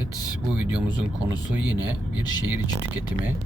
Evet, bu videomuzun konusu yine bir şehir içi tüketimi.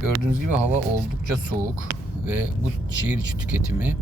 Gördüğünüz gibi hava oldukça soğuk ve bu şehir içi tüketimi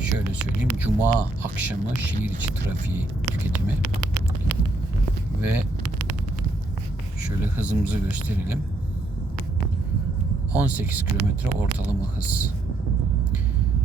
şöyle söyleyeyim cuma akşamı şehir içi trafiği tüketimi ve şöyle hızımızı gösterelim. 18 kilometre ortalama hız.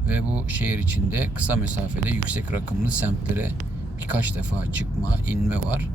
Ve bu şehir içinde kısa mesafede yüksek rakımlı semtlere birkaç defa çıkma, inme var.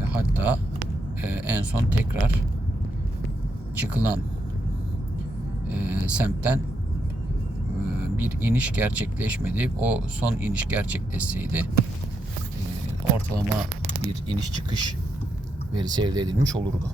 Ve hatta e, en son tekrar çıkılan e, semtten e, bir iniş gerçekleşmedi. O son iniş gerçekleşseydi e, ortalama bir iniş çıkış verisi elde edilmiş olurdu.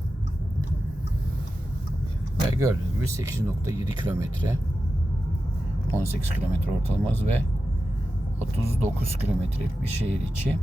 Ve gördüğünüz gibi 8.7 kilometre 18 kilometre ortalama hız ve 39 kilometrelik bir şehir içi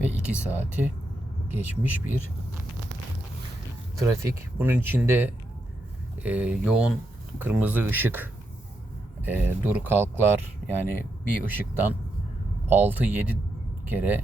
ve 2 saati geçmiş bir trafik. Bunun içinde e, yoğun kırmızı ışık e, dur kalklar yani bir ışıktan 6-7 kere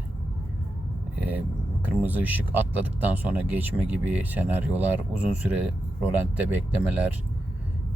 e, kırmızı ışık atladıktan sonra geçme gibi senaryolar, uzun süre rolantte beklemeler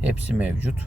hepsi mevcut.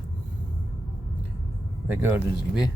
Ve gördüğünüz gibi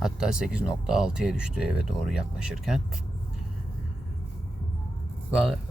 hatta 8.6'ya düştü eve doğru yaklaşırken.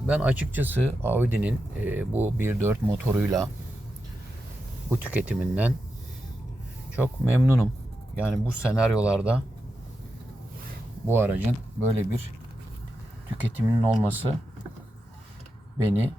Ben, açıkçası Audi'nin e, bu 1.4 motoruyla bu tüketiminden çok memnunum. Yani bu senaryolarda bu aracın böyle bir tüketiminin olması beni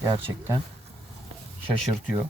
gerçekten şaşırtıyor.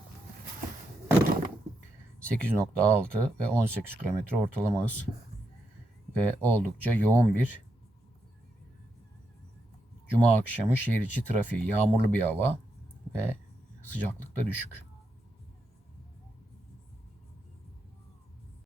8.6 ve 18 km ortalama hız ve oldukça yoğun bir cuma akşamı şehir içi trafiği, yağmurlu bir hava ve sıcaklık da düşük.